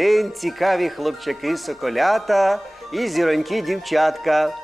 День, цікаві хлопчаки соколята і зіроньки дівчатка.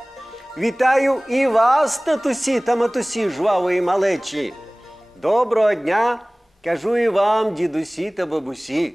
Вітаю і вас, татусі та матусі жвавої малечі. Доброго дня, кажу і вам, дідусі та бабусі.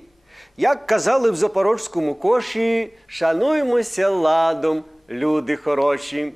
Як казали в запорожському коші, шануймося ладом, люди хороші.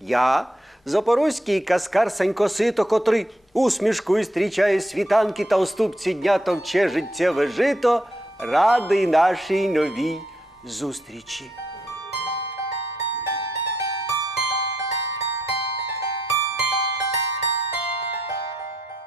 Я, запорозький каскар Санько Сито, котрий усмішкою зустрічає світанки та уступці дня товче життєве жито, радий нашій новій зустрічі.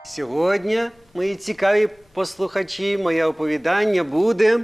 Сьогодні, мої цікаві послухачі, моє оповідання буде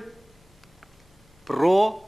про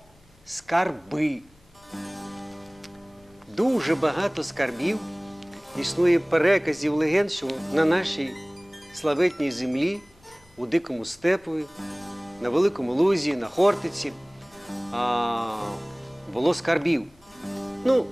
скарби. Дуже багато скарбів існує переказів легенд, що на нашій славетній землі, у дикому степові, на великому лузі, на Хортиці а, було скарбів. Ну,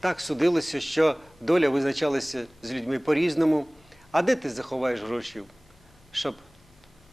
так судилося, що доля визначалася з людьми по-різному. А де ти заховаєш гроші, щоб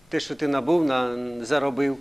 те, що ти набув, на, заробив,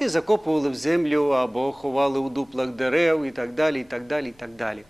і закопували в землю або ховали у дуплах дерев і так далі, і так далі, і так далі.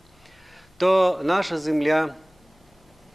То наша земля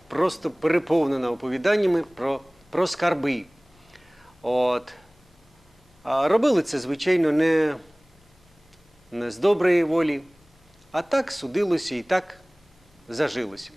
просто переповнена оповіданнями про, про скарби. От. А робили це, звичайно, не, не з доброї волі, а так судилося і так зажилося.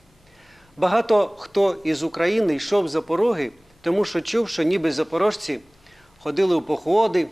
Багато хто із України йшов за пороги, тому що чув, що ніби запорожці ходили у походи,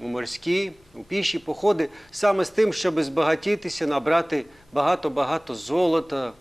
у морські, у піші походи, саме з тим, щоб збагатітися, набрати багато-багато золота,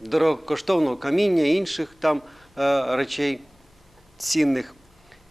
дорогокоштовного каміння інших там е, речей цінних.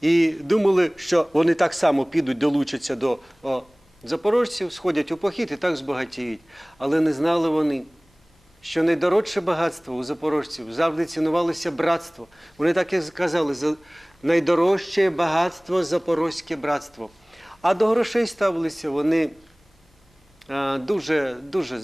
І думали, що вони так само підуть, долучаться до запорожців, сходять у похід і так збагатіють. Але не знали вони, що найдорожче багатство у запорожців завжди цінувалося братство. Вони так і сказали, найдорожче багатство запорозьке братство. А до грошей ставилися вони дуже, дуже,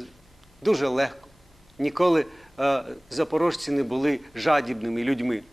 дуже легко. Ніколи запорожці не були жадібними людьми.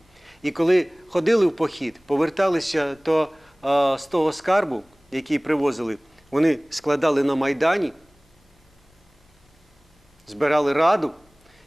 І коли ходили в похід, поверталися, то е, з того скарбу, який привозили, вони складали на майдані, збирали раду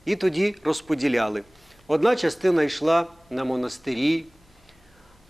і тоді розподіляли. Одна частина йшла на монастирі,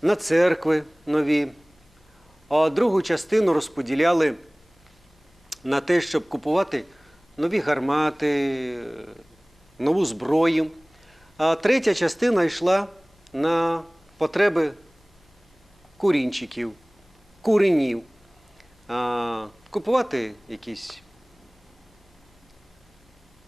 на церкви нові, а другу частину розподіляли на те, щоб купувати нові гармати, нову зброю. А третя частина йшла на потреби курінчиків, куренів, купувати якісь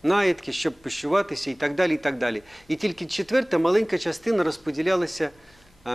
наїдки, щоб пищуватися і так далі. І так далі. І тільки четверта маленька частина розподілялася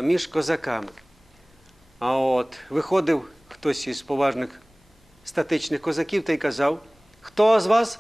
між козаками. А от виходив хтось із поважних статичних козаків та й казав, хто з вас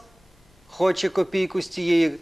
хоче копійку з тієї,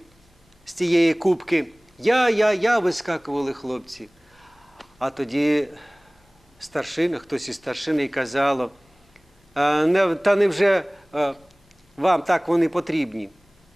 з тієї кубки? Я, я, я вискакували хлопці. А тоді старшина, хтось із старшини й казало, «А, не, та невже е, вам так вони потрібні?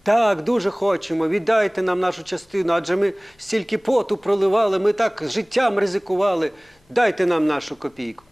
Так, дуже хочемо, віддайте нам нашу частину, адже ми стільки поту проливали, ми так життям ризикували, дайте нам нашу копійку.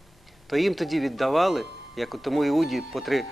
То їм тоді віддавали, як у тому Іуді, по е,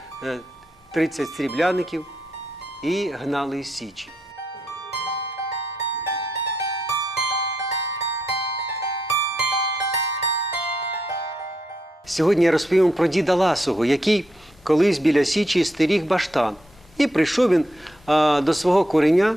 30 срібляників і гнали із Січі. Сьогодні я розповім про діда Ласого, який колись біля Січі стеріг баштан. І прийшов він а, до свого кореня,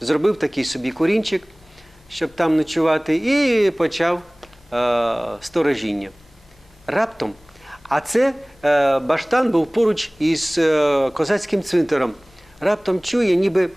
зробив такий собі корінчик, щоб там ночувати, і почав а, сторожіння. Раптом, а це е, баштан був поруч із е, козацьким цвинтаром. Раптом чує, ніби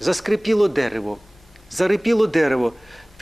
заскрипіло дерево, зарипіло дерево.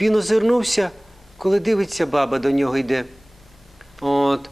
Він озирнувся, коли дивиться, баба до нього йде. От,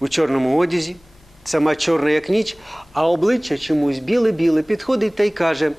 у чорному одязі, сама чорна, як ніч, а обличчя чомусь біле-біле, підходить та й каже: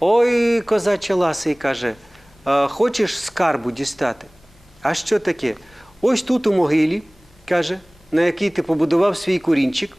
Ой, козаче ласий, каже, хочеш скарбу дістати? А що таке? Ось тут у могилі, каже, на якій ти побудував свій курінчик.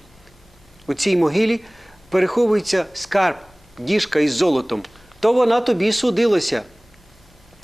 У цій могилі переховується скарб, діжка із золотом. То вона тобі судилася.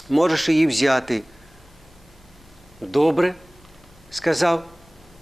Можеш її взяти. Добре, сказав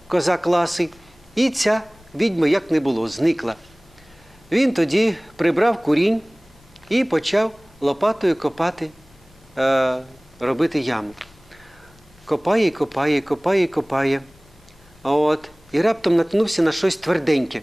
козак Ласий, і ця відьма як не було, зникла. Він тоді прибрав курінь і почав лопатою копати, е, робити яму. Копає, копає, копає, копає. От, і раптом наткнувся на щось тверденьке.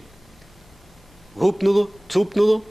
Гупнуло, цупнуло,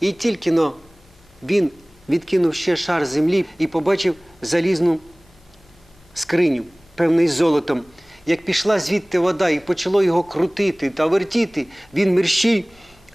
і тільки но він відкинув ще шар землі і побачив залізну скриню, певний золотом. Як пішла звідти вода і почало його крутити та вертіти, він мерщій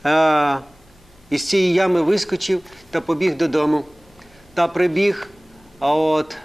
а, із цієї ями вискочив та побіг додому. Та прибіг, а от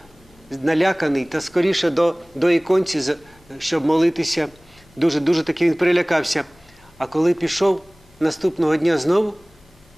наляканий та скоріше до, до іконці, щоб молитися. Дуже дуже таки він перелякався. А коли пішов наступного дня знову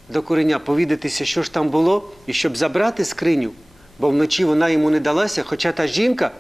до кореня повідатися, що ж там було, і щоб забрати скриню, бо вночі вона йому не далася, хоча та жінка,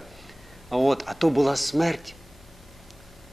от, а то була смерть,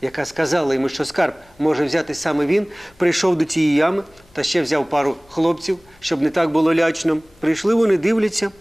яка сказала йому, що скарб може взяти саме він, прийшов до цієї ями та ще взяв пару хлопців, щоб не так було лячно. Прийшли вони, дивляться,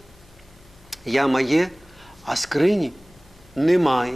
яма є, а скрині немає.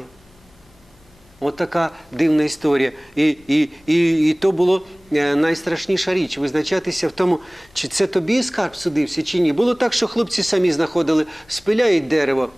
От така дивна історія. І, і, і, і то було е, найстрашніша річ визначатися в тому, чи це тобі скарб судився, чи ні. Було так, що хлопці самі знаходили, спиляють дерево,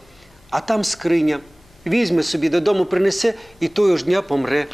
а там скриня. Візьме собі додому, принесе і того ж дня помре.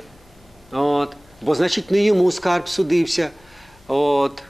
От. Бо, значить, не йому скарб судився. От.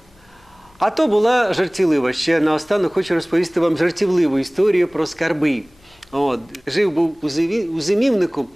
А то була жартівлива. Ще наостанок хочу розповісти вам жартівливу історію про скарби. От. Жив був у зимі- у зимівнику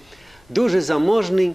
дуже заможний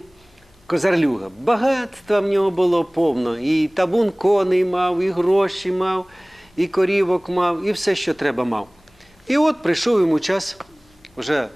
козарлюга. Багатства в нього було повно. І табун коней мав, і гроші мав, і корівок мав, і все, що треба мав. І от прийшов йому час, вже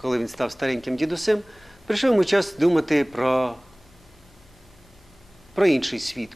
коли він став стареньким дідусем, прийшов йому час думати про, про інший світ.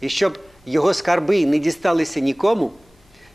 І щоб його скарби не дісталися нікому,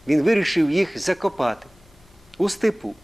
він вирішив їх закопати у степу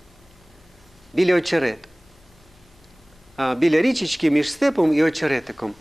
біля очерету. А, біля річечки між степом і очеретиком.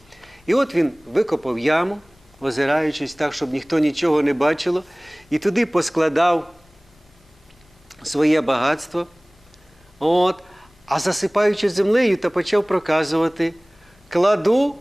І от він викопав яму, озираючись так, щоб ніхто нічого не бачило, і туди поскладав своє багатство. От, а засипаючи землею, та почав проказувати: кладу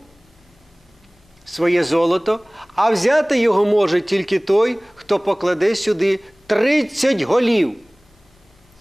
своє золото, а взяти його може тільки той, хто покладе сюди 30 голів.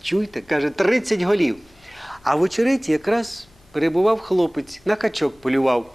Чуєте, каже, 30 голів. А в очереті якраз перебував хлопець, на качок полював.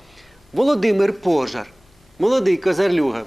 Володимир Пожар, молодий козарлюга.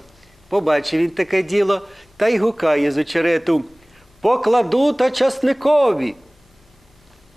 Побачив він таке діло та й гукає з очерету. Покладу та часникові.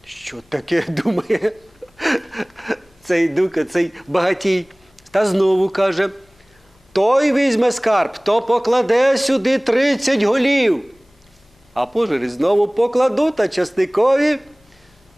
Що таке думає? Цей дука, цей багатій. Та знову каже: той візьме скарб, то покладе сюди 30 голів. А пожарі знову покладу та часникові.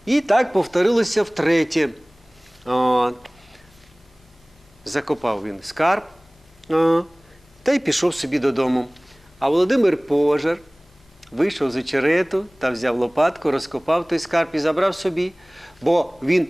І так повторилося втретє. От. Закопав він скарб а, та й пішов собі додому. А Володимир Пожар вийшов з очерету та взяв лопатку, розкопав той скарб і забрав собі, бо він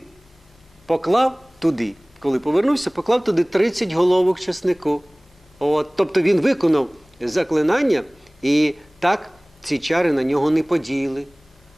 поклав туди, коли повернувся, поклав туди 30 головок чеснику. От, тобто він виконав заклинання, і так ці чари на нього не подіяли.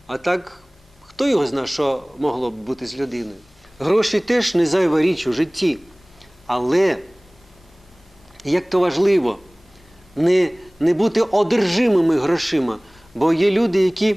А так, хто його знає, що могло б бути з людиною? Гроші теж не зайва річ у житті. Але як то важливо не, не бути одержимими грошима, бо є люди, які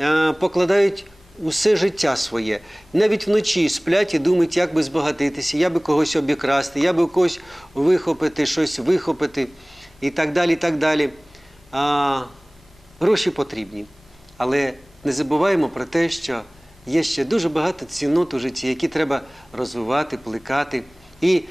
е, покладають усе життя своє. Навіть вночі сплять і думають, як би збагатитися, я би когось обікрасти, я би когось вихопити, щось вихопити і так далі. і так далі. А, гроші потрібні. Але не забуваємо про те, що є ще дуже багато цінот у житті, які треба розвивати, плекати. І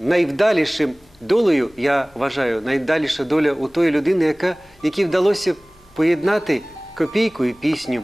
найвдалішим долею, я вважаю, найвдаліша доля у тої людини, яка, якій вдалося поєднати копійку і пісню,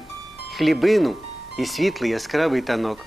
хлібину і світлий яскравий танок.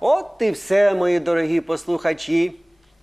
От і все, мої дорогі послухачі.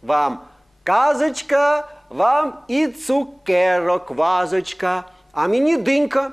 Вам казочка, вам і цукерок вазочка, а мені динька,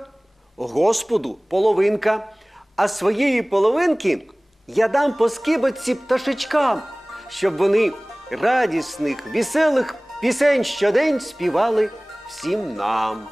Господу половинка. А своєї половинки я дам по скибочці пташечкам, щоб вони радісних, веселих пісень щодень співали всім нам.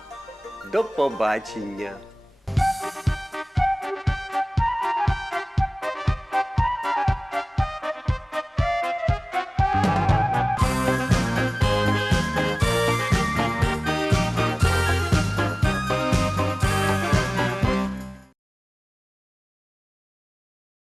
До побачення!